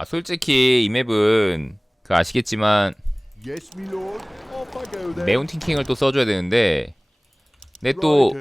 아 솔직히 이 맵은 그 아시겠지만. 매운 팅킹을 또 써줘야 되는데 근데 또.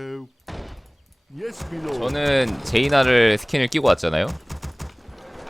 저는 제이나를 스킨을 끼고 왔잖아요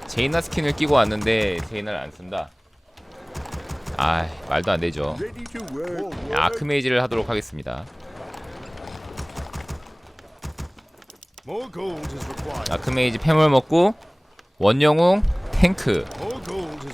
제이나 스킨을 끼고 왔는데 제이나를 안 쓴다 아 말도 안 되죠. More work. 아크메이지를 하도록 하겠습니다. 아크메이지 팸을 먹고 원영웅 탱크.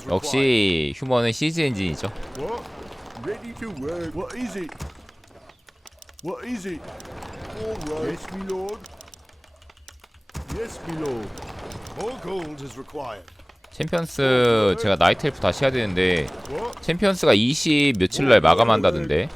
역시 휴머는 시즈 엔진이죠. 챔피언스 제가 나이트 엘프 다시 해야 되는데? 챔피언스가 20 며칠 날 마감한다던데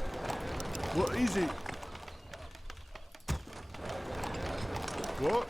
What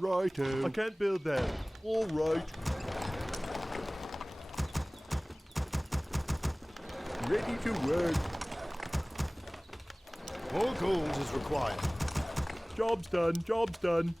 Righto. I can't build that. All right. Ready to work. More gold is required. Job's done. Job's done.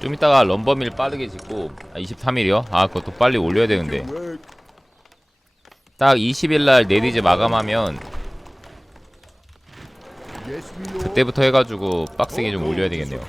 좀 이따가 럼버밀 빠르게 짓고 아 23일이요? 아 그것도 빨리 올려야 되는데. 딱 20일 날 네디즈 마감하면. 그때부터 해가지고 빡세게 좀 올려야 되겠네요.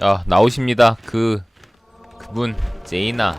아 나오십니다 그 그분 제이나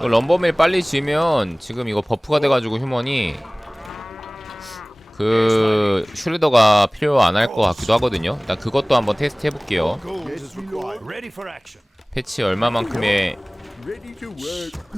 이거. 럼버밀 빨리 지으면 지금 이거 버프가 돼가지고 휴먼이 그 슈레더가 필요 안 할 것 같기도 하거든요 일단 그것도 한번 테스트 해볼게요. 패치 얼마만큼의.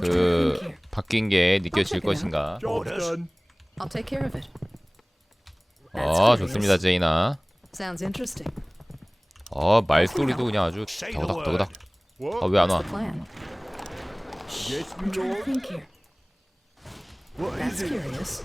그 바뀐 게 느껴질 것인가. 어 좋습니다 제이나. 어 말소리도 그냥 아주 Say the word. 더덕더덕 What? 아왜 안 와? The plan. Yes, me I'm trying to lord. think here. What That's is it? curious.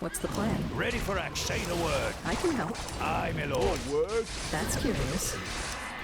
What's the plan? Ready for action. Say the word. I can help. Aye, my lord. Work. That's curious.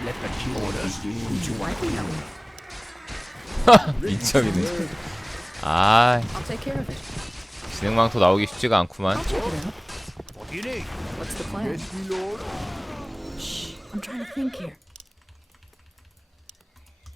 Let the orders. I can help. 민첩이네 아 I'll take care of it. 진행망토 나오기 쉽지가 않구만 I'll check it out. What do you need? What's the plan? Yes, me lord. Shh. I'm trying to think here.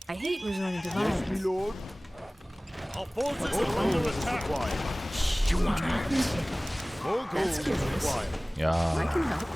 I hate resorting to Yes, me violence. lord. I 야 can help.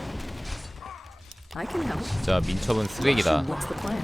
I can help. 진짜 민첩은 쓰레기다 What's the plan?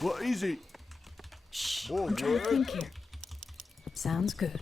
What is it? Shh. More I'm trying to work. think here. Sounds good.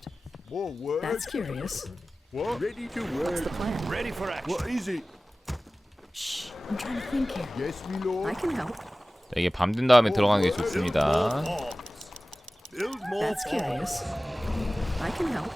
More work. That's curious. What? Ready to What's work. the plan? Ready for action. What is it? Shh. I'm trying to think here. Yes, me I lord. can help. 자, 이게 밤 된 다음에 들어가는 게 좋습니다 Build more That's farms. curious. I can help.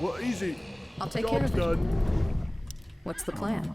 What is it? I'll take care Job's of it. done. What's the plan?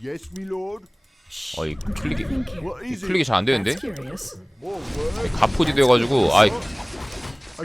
Yes, me lord. Shh. 어이 클릭이. What is it? 클릭이 잘 안 되는데 That's curious. More work. 가포지 돼가지고 아 I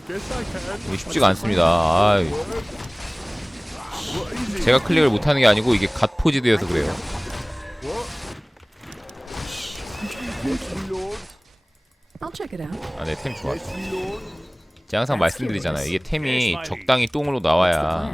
guess I can. 이게 쉽지가 않습니다 아 What is it? 제가 클릭을 못하는 게 아니고 이게 갓포지 되어서 그래요 What? Yes, me lord. I'll check it out. 아네템 좋아. 제가 항상 말씀드리잖아요 이게 템이 적당히 똥으로 나와야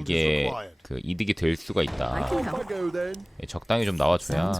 이게. 그 이득이 될 수가 I 있다 can help. 예, 적당히 좀 나와줘야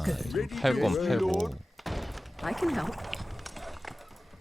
팔건 팔고 I can help.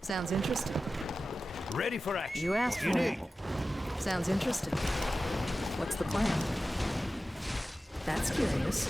Sounds interesting. Ready for action. You asked What for do you it. need? Sounds interesting. What's the plan? That's curious.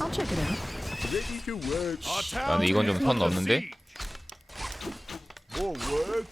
I'll check it out. Ready to work. Our 아, 근데 이건 좀 선 넘는데? siege. More work.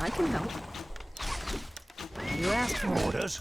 I can help. You asked for it. Orders.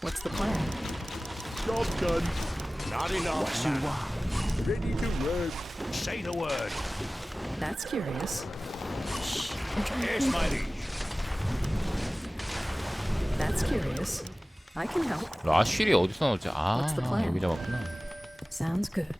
What's the plan? Job done. Not enough. man. Ready to work. Say the word. That's curious. Shh. I'm trying to Yes, think. my liege. That's curious. I can help. 라쉬리 어디서 나올지 아 What's the plan? 여기 잡았구나 Sounds good.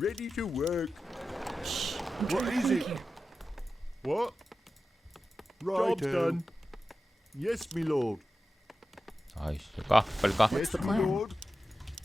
Ready to work. Shh. I'm What trying to is think it? here. What? Right. Job's done. Yes, me lord. 아이씨 까 빨리 까 Yes, plan? lord.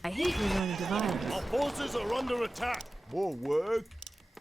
hate resorting to violence. Our forces are under attack. More work.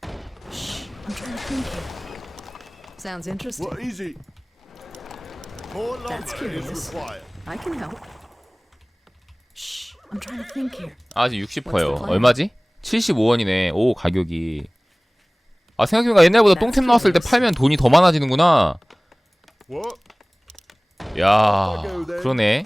I'm trying to think here. Sounds interesting. What is it? More That's curious. required. I can help. Shh. I'm trying to think here. 아직 60%요. What's the plan? 얼마지? 75원이네. 오 가격이. 아 생각해보니까 옛날보다 똥템 나왔을 때. 팔면 돈이 더 많아지는구나. 야 그러네.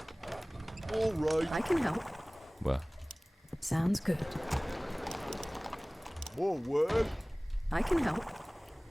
뭐야?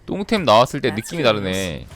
똥템 나왔을 때 느낌이 다르네.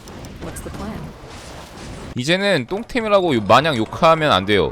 이제는 똥템이라고 요- 마냥 욕하면 안 돼요.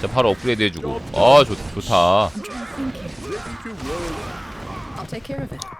자 바로 업그레이드 해주고. 아 좋, 좋다.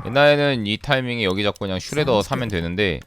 옛날에는 이 타이밍에 여기 잡고 그냥 슈레더 사면 되는데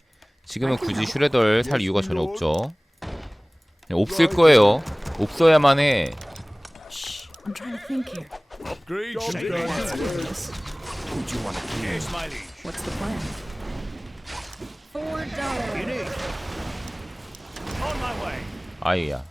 지금은 굳이 슈레더를 살 이유가 전혀 없죠. 없을 거예요. 없어야만 해. 아이야.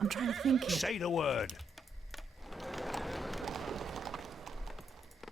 I'm trying to think here. Say the word.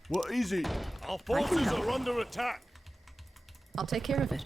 What is it? Our forces help. are under attack. I'll take care of it.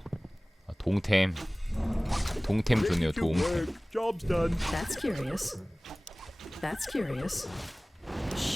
아, 동템. 동템 좋네요. Ready to 동템. work. Job's done. That's curious. That's curious.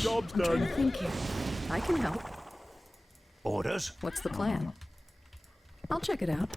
Job's I'm trying to done. think here. I can help. Orders. What's the plan? I'll check it out.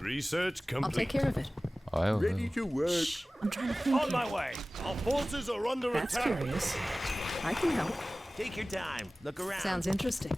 Research I'll take complete. care of it. 아유. Ready to work. I'm trying to think. On here. my way. Our forces are under That's attack. That's curious. I can help. Take your time. Look around. Sounds interesting.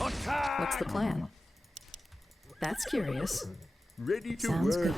Attack! What's the plan? That's curious. Ready to Sounds work. Good.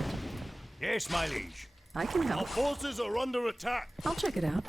Yes, my liege. I can help. Our forces are under attack. I'll check it out.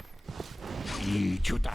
Chuta.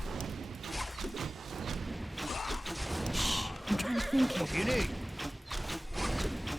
I'm trying to think. What you need?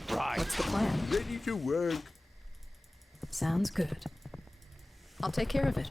Right. What's the plan? Ready to work. Sounds good. I'll take care of it.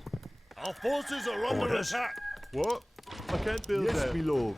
Our forces are under Orders. attack. What? I can't build yes, my lord.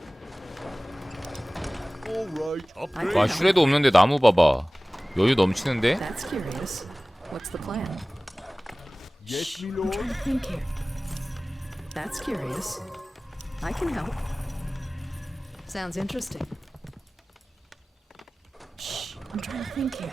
All right. I Upgrade. can 와 help. 슈레더 없는데 나무 봐봐. 여유 넘치는데? That's curious. What's the plan? Yes, my I'm lord. trying to think here. That's curious. I can help. Sounds interesting. Shh. I'm trying to think here.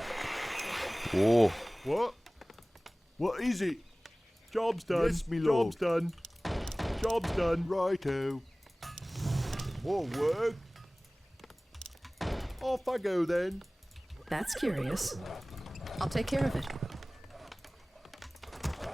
오. What? What is it? Job's done. Yes, me lord. Job's done. Job's done. Righto. More work. Off I go then. That's curious. I'll take care of it.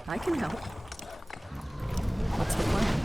I can help. What's the plan?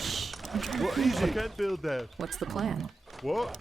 Shh. I'm trying to is it? I can't build that. What's the plan? What?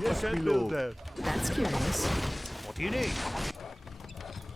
Yes, I can't build that. That's curious. What do you need?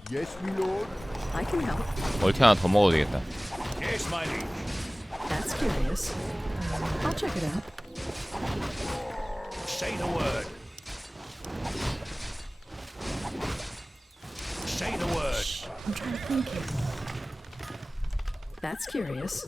Yes, me lord. I can help. 멀티 하나 더 먹어도 되겠다. Yes, my liege. That's curious. I'll check it out. Say the word. Say the word. I'm trying to think here. That's curious.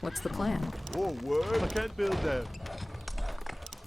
What's the plan? More work. I can't build that.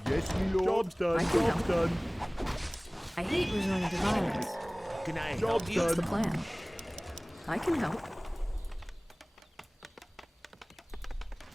Yes, me lord. Job's done. I can Job's help. done. I hate resorting to violence. Can I help Job's you? What's the done. plan? I can help.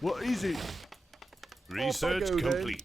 What is it? Research go then. complete.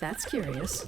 That's curious.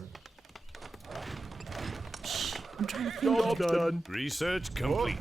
Shh. I'm trying to think. Job's done. Research complete.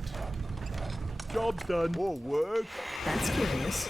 Job's done. More work. That's curious.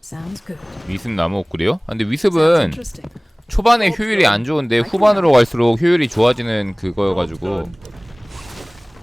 Sounds good. 위습 나무 없구래요? 아, 근데 Sounds 위습은 interesting. 초반에 효율이 안 좋은데 후반으로 갈수록 효율이 좋아지는 그거여가지고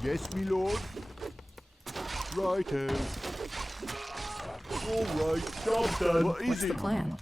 Yes, me lord. Righto. All right. Job's done. What What's is the it? plan?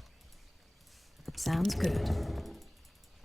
Sounds good.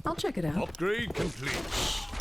I'll check it out. Upgrade complete.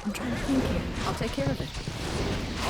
I'm trying to think here. I'll take care of it.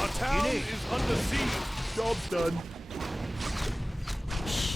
Our town is under siege. Job's done.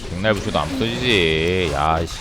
백날 부셔도 안 부서지지. 야씨.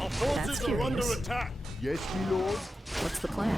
Our forces That's are under curious. attack. Yes, me lord. What's the plan?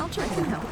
I'll check it out.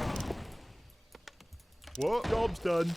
What? Job's done.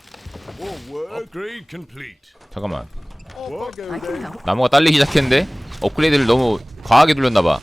More work. Upgrade complete. 잠깐만. Off I can help. 나무가 딸리기 시작했는데 업그레이드를 너무 과하게 돌렸나봐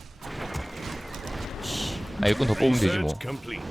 아 일꾼 더 뽑으면 되지 뭐 Research complete.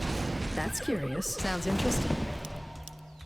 That's curious. Sounds interesting.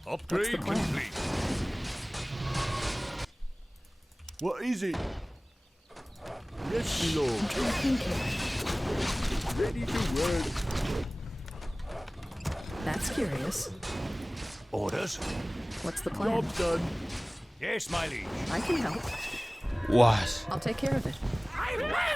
Upgrade plan? complete. What is it? Yes, my lord. Ready to work. That's curious. Orders? What's the plan? Job done. Yes, my liege. I can help. 와 씨. I'll take care of it.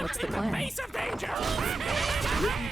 What's the plan? Ready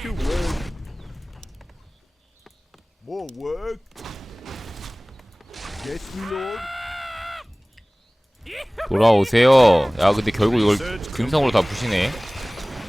to work. More work. Yes, my lord. 돌아오세요 야 근데 결국 이걸 금성으로 다 부시네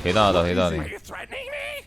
대단하다 대단해 you threatening me?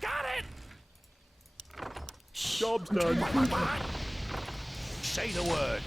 Got it! Job's done. Say the word.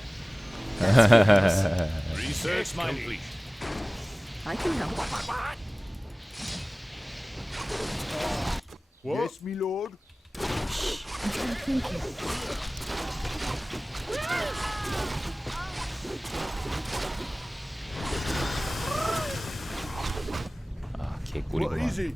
Research complete. I can help. What? Yes, my lord. I'm trying to think here. 아 What 개꿀이구만 is it?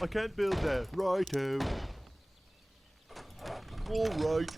I can't build there. Righto. All right.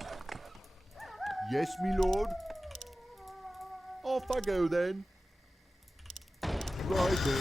Yes, my lord. Off I go then. Right Righto.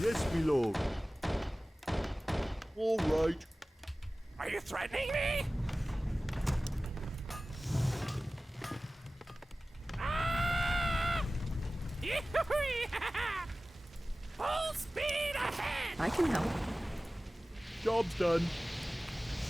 Yes, my lord. All right. Are you threatening me? Ah! Full speed ahead! I can help. Job's done.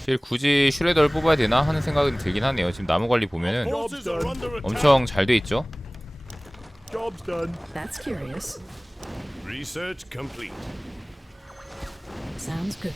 사실 굳이 슈레더를 뽑아야 되나 하는 생각은 들긴 하네요 지금 나무 관리 보면은. 엄청 잘 돼 있죠 Job's done. That's curious. Research complete. Sounds good.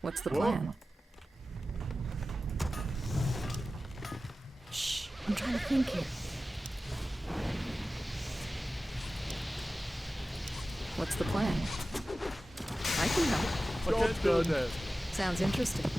What's the plan? Shh. I'm trying to think here. What's the plan? I can help. Build there. Sounds interesting.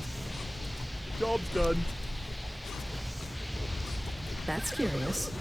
Job's done. That's curious.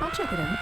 I'll check it out.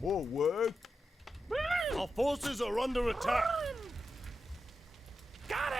More work. Our forces are under attack.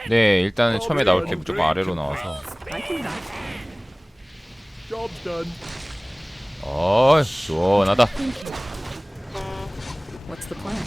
네 일단은 처음에 나올 때 무조건 아래로 나와서 I can help. Job's done. 어이 시원하다 Think here. What's the plan?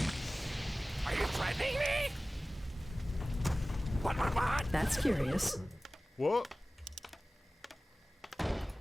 Are you threatening me? What, what, what? That's curious. What?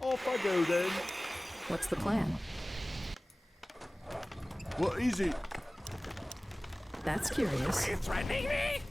Off I go then. What's the plan? What is it? That's curious. Are you threatening me?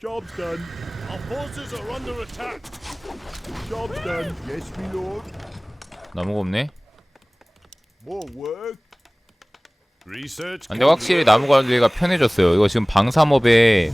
Job's done. Our forces are under attack. Job's done. Yes, my lord. 나무가 없네 More work. Research 아, 근데 확실히 나무 관리가 편해졌어요 이거 지금 방삼업에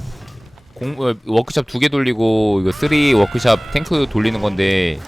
공, 어, 워크샵 두 개 돌리고 이거 쓰리 워크샵 탱크 돌리는 건데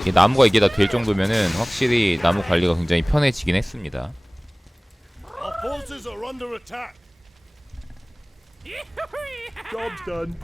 이게 나무가 이게 다 될 정도면은 확실히 나무 관리가 굉장히 편해지긴 했습니다 Our forces are under attack. Job's done.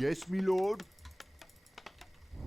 Yes, my lord.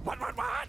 What, what, what?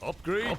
Help. complete.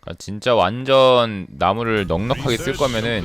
그러니까 진짜 완전 나무를 넉넉하게 쓸 거면은.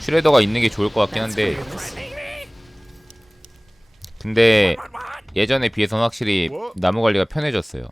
슈레더가 있는 게 좋을 것 같긴 한데. 근데? 예전에 비해서는 확실히 나무 관리가 편해졌어요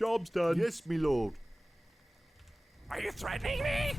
Job's done. Yes, my lord. Are you threatening me?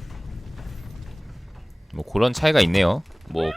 뭐 그런 차이가 있네요 뭐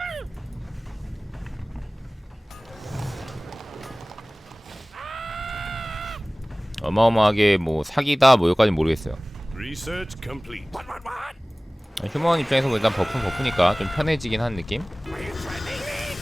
어마어마하게 뭐 사기다 뭐 여기까지 모르겠어요 Research complete. What, what, what? 휴먼 입장에서 뭐 일단 버프는 버프니까 좀 편해지긴 한 느낌 Are you threatening me?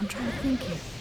I'm trying to think here.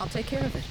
I'll take care of it.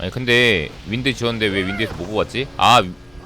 아니 근데 윈드 지웠는데 왜 윈드에서 못 뽑았지? 아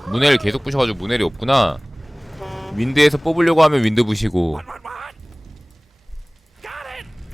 문해를 계속 부셔가지고 문해이 없구나 윈드에서 뽑으려고 하면 윈드 부시고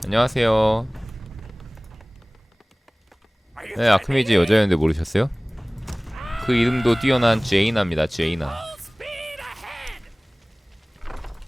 안녕하세요 네 아크메이지 여자였는데 모르셨어요? 그 이름도 뛰어난 제이나입니다 제이나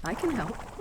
I can help.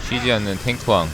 쉬지 않는 탱크왕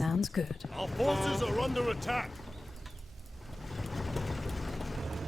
Sounds good. Our forces are under attack.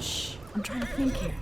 Shh, I'm trying to think here.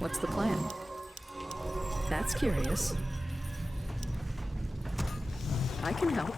What's the plan? That's curious. I can help.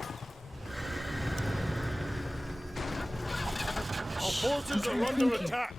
Our forces are under attack.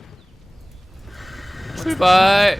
출발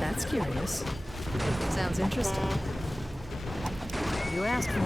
That's curious. Sounds interesting. You asked for it.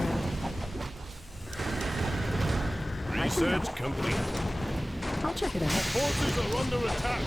Research complete. I'll check it out. Forces are under attack.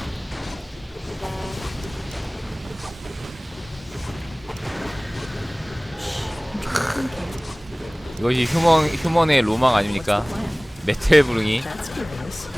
이것이 휴먼 휴먼의 로망 What's 아닙니까? the plan? 메텔 부릉이 That's curious.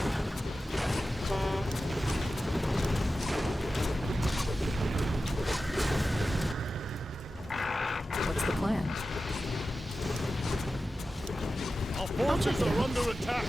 Our forces are under attack.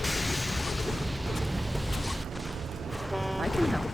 I can help.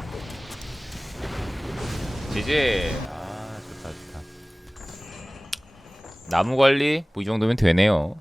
제제 아 좋다 좋다 나무 관리 뭐 이 정도면 되네요